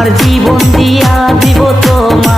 আমার জীবন দিয়া দিব তোমার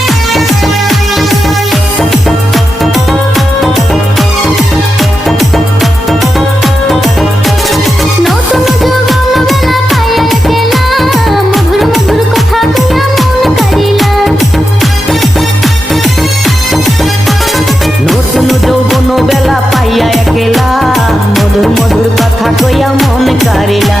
দিয়া মন কারিলা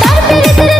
তার পীড়িতের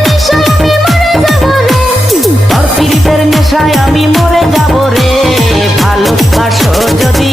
নেশায় আমি মরে যাব রে। ভালোবাসো যদি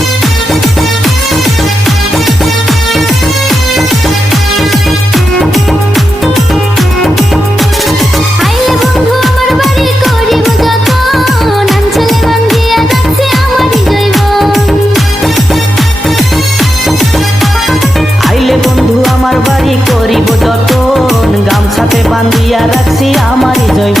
করিব যতন গামছাতে বান্ধিয়া রাখছি আমারই জৈব।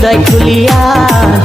হৃদয় খুলিয়া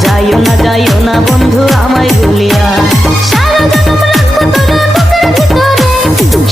যাইও না যাইও না বন্ধু আমায় ভুলিয়া।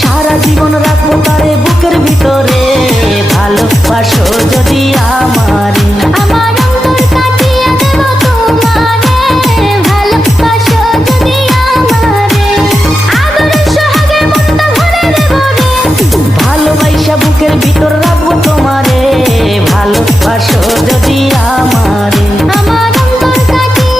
সারা জীবন